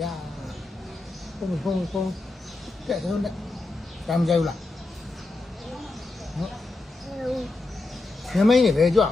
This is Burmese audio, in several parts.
ဗျာဖုန်းဖုန်းဖုန်းတဲ့တော့နဲ့တမ်းကြောက်လားဟုတ်ညမင်းနေပဲကြွဟဲ့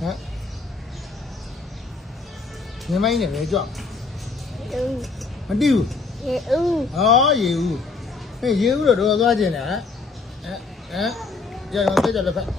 ဟမ်ညမင်းနေပဲကြွမတိဘူးရေဦးဟောရေဦးဟေးရေဦးတော့တော့သွားခြင်းလားဟမ်ဟမ်ကြာတော့ပြကြလက်ဖက်ဟမ်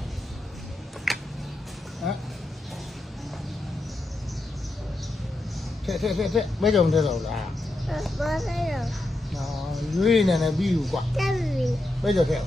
ဖက်ဖက်ဖက်ဖက်မဲကြုံတဲ့တော့လားဘာလဲရောနော်ရွေးနေနေပြီးဘူးကွာတက်ပြီမဲကြတဲ့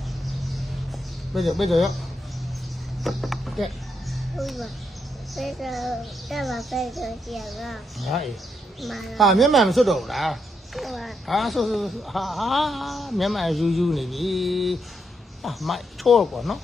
မဲကြမဲကြရောကဲဟုတ်ပါဖေကတက်ပါဖေကကြာကဟာအေးမာဟာမျက်မှန်မစွတ်တော့ဘူးလားဟုတ်ပါဟာဆိုဆိုဆိုဟာဟာမျက်မှန်ယူယူနေပြီအာမိုက်ချောကွာနော်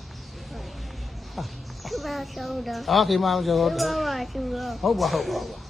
မဆောတော့အာခေမအောင်ကျော်ဘာတော့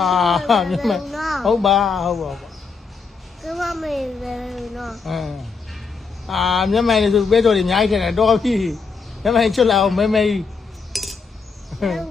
အာမြတ်မဟုတ်ပါဟုတ်ပါဟုတ်ပါကဘာမေလေနော်အင်းအာမြတ်မိုင်လေဆိုပဲတော်တွေအများကြီးထည့်တယ်တော်ပြီမြတ်မိုင်ချွတ်လာအောင်မဲမဲကြီးဟုတ်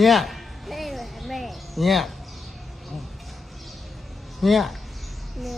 ညံ့လေမေညံ့ညံ့နေ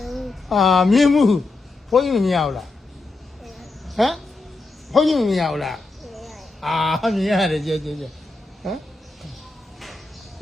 အာမြင်မှုဘုန်းကြီးမမြင်ရဘူးလားဟမ်ဘုန်းကြီးမမြင်ရဘူးလားအာမြင်ရတယ်ကြဲကြဲကြဲဟမ်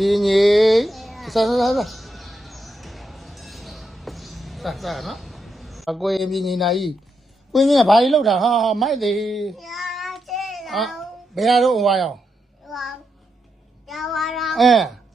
ဒီညေဆာဆာဆာဆာဆာနော်အကိုရင်ပြင်းနေတာကြီးကိုင်းကဘာကြီးလောက်တာဟာဟာမိုက်သေးရာချေအာလောဘယ်ရတော့ဝါရောင်ဝါရာဝါရောအဲ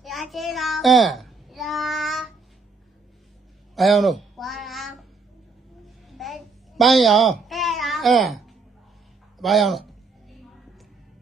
ရာချေလောအဲရာအဲရောင်တော့ဝါရောဘယ်ပန်းရောင်တဲ့ရောအဲဘာရောင်လဲ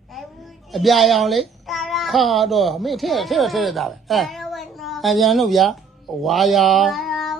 ဘယ်ဘူးအပြာရောင်လေ တာရာခါတော့မင်းထည့်ထည့်ထည့်တာပဲအဲတာရာဝနော်အပြန်လို့ဗျာဝါရောင်ဝါရော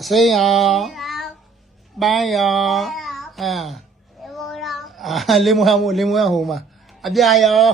အစိမ်းရောင်ရာပန်းရောင်ရာအဲဒီဘောရောအာလင်းမွေးမို့လင်းမွေးဟိုမှာအပြာရောင်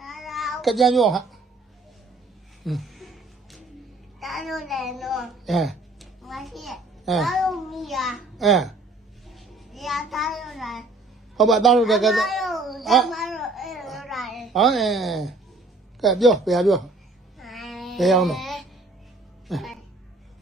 တာရာကကြမ်းပြောဟာတာရိုလေနော်အဲမရှိအဲတာရိုမီယာအဲရာတာရိုလာဟုတ်ပါသားလို့တကယ် တာရိုတာမရိုအဲရိုလာ ဟောအဲကဲပြောဘယ်ပြောဘယ်ရောင်တော့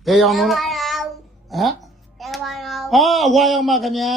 ဘယ်ရောင်တော့ဝါရောဟမ်အဲဝါရောဟာဝါရောင်ပါခင်ဗျာ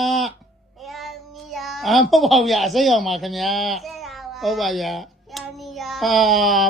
ရာမီယာအာမဟုတ်ပါဘူးဗျာအစိမ်းရောင်ပါခင်ဗျာစေရာဝါဟုတ်ပါဗျာရာမီယာအာ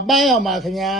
ပန်းရောင်ပါခင်ဗျာ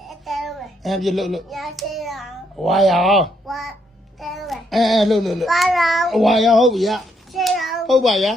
အဲတဲရိုအဲပြလို့လို့ရာစေရာဝါရောင်ဝါတဲရိုအဲအဲလို့လို့လို့ဝါရောဝါရောင်ဟုတ်ပြီဗျာစေရာဟုတ်ပါဗျာ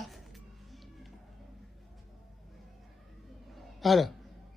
အဲ့ဒါ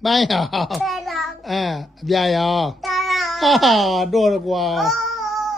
ပန်းရောင်စေရာအဲအပြာရောင်တာရာဟာတော့ရကွာ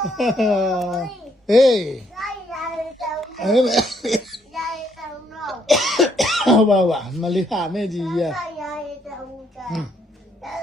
အိုးဟေးရာရာတောင်းအဲ့ရာတောင်းတော့ဟုတ်ပါပါမလေးဟာမဲကြီးရရာရာတောင်းတာ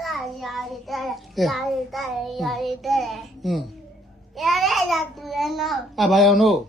ရာရာတဲ့ရာတဲ့ရာတဲ့ဟွန်းရာရာရာတူရနော်အဘာရောင်တို့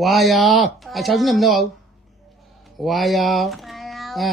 ဝါရောင်အချောင်းကြီးနဲ့မတော့ဘူးဝါရောင်ဝါရော အဲ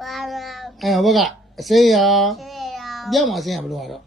ဝါရောအဲဘက်ကအစိမ်းရောင်စေရာပြောင်းမအစိမ်းရဘလို့ကတော့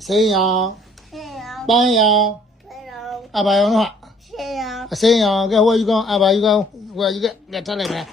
အစိမ်းရောင်စေရာပန်းရောင်စေရာအဘာရောင်တို့စေရာအစိမ်းရောင်ကဲဝါယူကောင်အဘာယူကောင်ဝါယူကကထလိုက်မယ်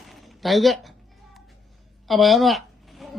ဒါယူကအဘာရောင်တို့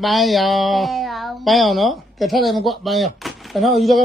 ပန်းရောင်စေရာပန်းရောင်နော်ကထလိုက်မကွပန်းရောင်တော့ယူတော့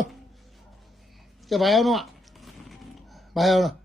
ကဘာရောင်တို့ဘာရောင်နော်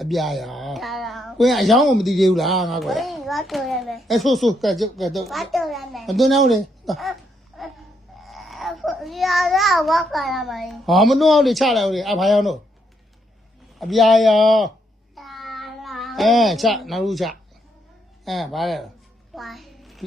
အပြာရောင်တာရာကိုရင်အယောင်းကိုမသိသေးဘူးလားငါကွယ်ဝိဝါတူရမယ်အဲဆိုဆိုကဲကဲတော့ဝါတူရမယ်မတွန်းအောင်လေရာရာဝါကရမယ်ဟာမတွန်းအောင်လေချလိုက်အောင်လေအဘာရောင်တို့အပြာရောင်တာရာအဲချနောက်လူချအဲဘာလဲဝါ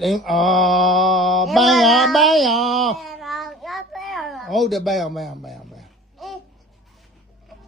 လင်းအော်ပန်းရောင်ပန်းရောင်စေရာရာစေရာဟုတ်တယ်ပန်းရောင်ပန်းရောင်ပန်းရောင်ပန်းရောင်အေး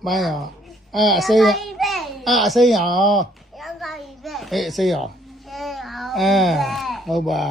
ပန်းရောင်အဲအစိမ်းရောင် အဲအစိမ်းရောင်ရာဂိုင်ပဲအေးအစိမ်းရောင်စေရာအဲဟုတ်ပါ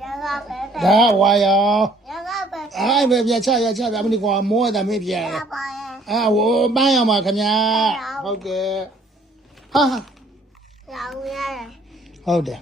ရာဂပဲဒါဝါရောင်ရာဂပဲအဲ့ပဲပြချရချပြမလို့ကွာမောတာမေးပြရာပါရဲ့အာဝပန်းရောင်ပါခင်ဗျာဟုတ်ကဲ့ဟာရာဦးရယ်ဟုတ်တယ်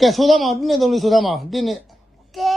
ကဲဆိုသားမအောင်တင်းနေသုံးလေးဆိုသားမအောင်တင်းနေတေ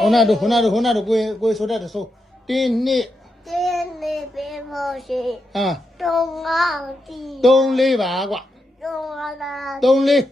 ဟိုနာတို့ဟိုနာတို့ဟိုနာတို့ကိုကိုဆိုတတ်တယ်ဆိုတင်းနေ တတင်းနေပေဖို့ရှိအာတုံငောင်းတီသုံးလေးပါကွာတုံလာလာသုံးလေး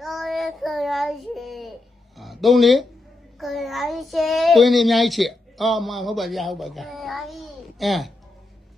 တော်ရခရရှိအာသုံးလေးခရရှိတွင်းနေအများကြီးချစ်အော်မဟုတ်ပါဗျာဟုတ်ပါခဗျာရရှိအဲ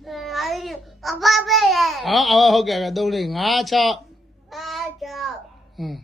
ခရရှိအဖဖေးရဲ့အော်အော်ဟုတ်ကဲ့သုံးလေး5 6အားကြောင့်อืม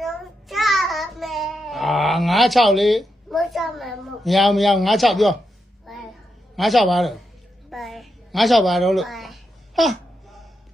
လုံးချမယ်အာ5 6လေးမချမယ်မမရမရ5 6ပြော ပဲ5 6ပါတော့ပဲ5 6ပါတော့လို့ပဲဟာ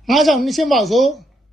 5 6နှစ်ချင်းပေါ့ဆို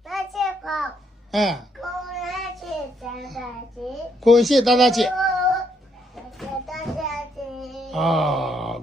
လက်ချက်ပေါ့အဲကိုလက်ချက်တန်းတာချစ်ကိုရှိသားသားချစ်လက်ချက်တန်းတာချစ်အာ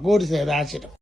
ကိုတစ်ဆယ်သားချစ်တော့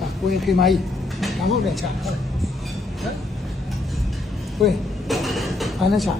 အာကိုရင်ခေမကြီးဒါမှမဟုတ်လည်းချဟုတ်လားဟမ်ကိုရင်အားနဲ့ချဟမ်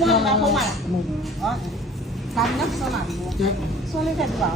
ဘုရားလားဘုရားလားဟောဒါနက်ဆောလာဘူးဆောလေးတဲ့ပါ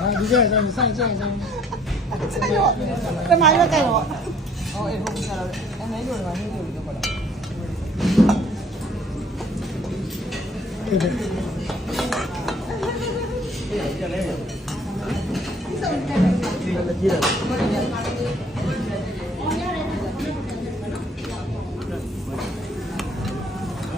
အာဒီကဲဆိုင်ဆိုင်ဆိုင်ဆိုင်ကမာရွက်ကဲတော့ဟောအေးဟုတ်ပြီလားအနေရိုးတော့နေရိုးတော့ပေါ့ရင်းနေရင်းနေတယ်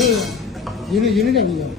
ပြီးရော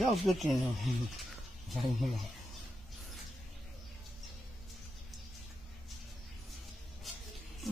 ရောက်ပြတင်လို့ဆိုင်မလား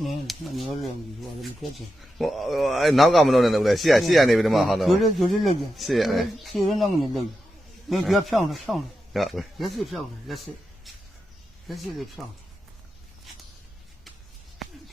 နင်းမပြောလို့ဒီဘာလို့မပြောချင်ဟိုအဲနောက်ကမလို့နဲ့လို့လေရှေ့ကရှေ့ကနေပြီးတော့မှဟောတော့ဂျိုးလေးဂျိုးလေးလောက်ကြရှေ့ရအဲရှေ့ရနောက်ကနေလောက်နင်းပြောဖြောင်းတယ်ဖြောင်းတယ်ဟုတ်လက်စစ်ဖြောင်းတယ်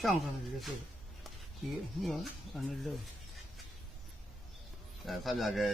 လက်စစ်လက်စစ်လေးဖြောင်းဖြောင်းတယ်လက်စစ်ဒီညောအနေလို့အဲဖတ်ပြခဲ့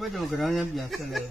ဘယ်တော့ကြောင်ရမ်းပြန်ဆက်လဲ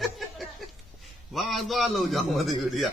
ဘာသွားလို့ကြောင်းမသိဘူးဒီက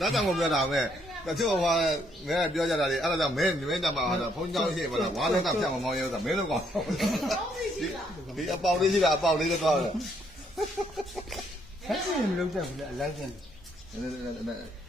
ဒါကြောင့်မပြောတာပဲတချို့ဟိုမဲပြောကြတာလေအဲ့ဒါကြောင့်မဲမင်းတမဟာဖုန်းကြောင်းရှိပါလားဝါလည်းကပြတ်မမောင်းရဲဆိုတာမင်းတို့ကောင်ဒီအပေါက်လေးရှိတာအပေါက်လေးတော့သွားတယ်ဆက်စစ်မလုပ်တတ်ဘူးလေအလိုက်ကျန်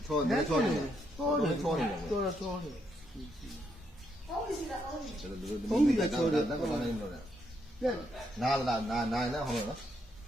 ထောနေထောနေထောနေထောနေတော်တော်တော်တယ်ဘုံကြီးကထောတယ်လက်ကတော့နေမလို့လေလက်နားလာနားနားလည်းဟောလို့နော်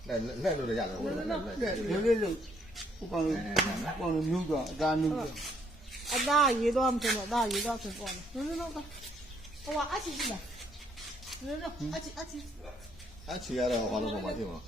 လက်လက်လို့ရတယ်ဟိုလက်လက်လေးလေးဟိုကောင်လေးကောင်လေးမြူးတော့အသာမြူးတော့အသားရေတော့မတင်တော့အသားရေတော့ဆိုပေါ့နော်နင်းတော့ဟိုကအချီကြီးလားနင်းတော့အချီအချီ အဲ့ချီကတော့ဘာလို့ပေါ်မှာဖြစ်မှာ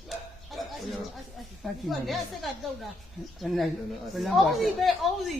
အဲ့ချီကတော့လက်ဆက်ကတုတ်တာဘယ်နဲ့ဘယ်နဲ့အောင်းစီပဲအောင်းစီ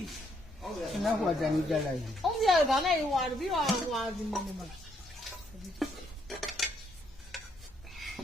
ဘယ်နဲ့ဟိုတန်ကြီးတက်လိုက်အောင်းစီကဒါနဲ့ဟိုဟာပြီးတော့ဟိုဟာဒီမမမ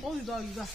အောင်းစီတော့ယူတာ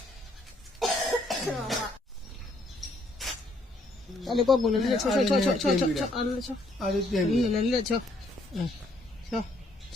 အဲ့လေကောက်ကလည်းချောချောချောချောချောချောအားလည်းချောအားလည်းပြန်ပြီလည်းလည်းချောချော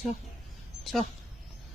ချောချော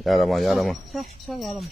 ရရမရရမချောချောရရမ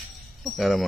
အဲ့ဒါမှ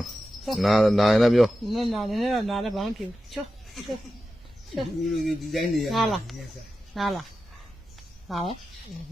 နာနာရင်လည်းပြောနာနာနေတော့နာလည်းဘာမှမဖြစ်ဘူးချောချောချောဒီလိုဒီတိုင်းနေရနာလားနာလားဟာ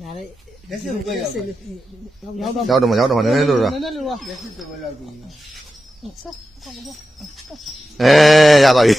နာလေလက်စစ်ဘွယ်ရောက်ရောက်တော့ရောက်တော့ရောက်တော့နည်းနည်းလို့လားနည်းနည်းလို့လားလက်စစ်ဘွယ်ရောက်ပြီအဲရပါပြီ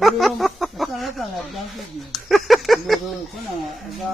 ဘယ်လိုမှစာရတာလည်းကြောက်ကြည့်ဘယ်လိုခုနကအသာ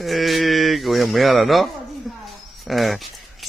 အေးကိုရမရတော့နော်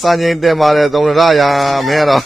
စာငိန်တင်ပါတယ်သုံးရရမင်းရတော့